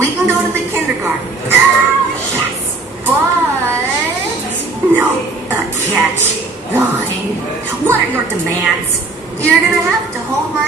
We can go to the kindergarten. Oh, yes. But No, a catch. Fine. What are your demands? you're gonna have to hold my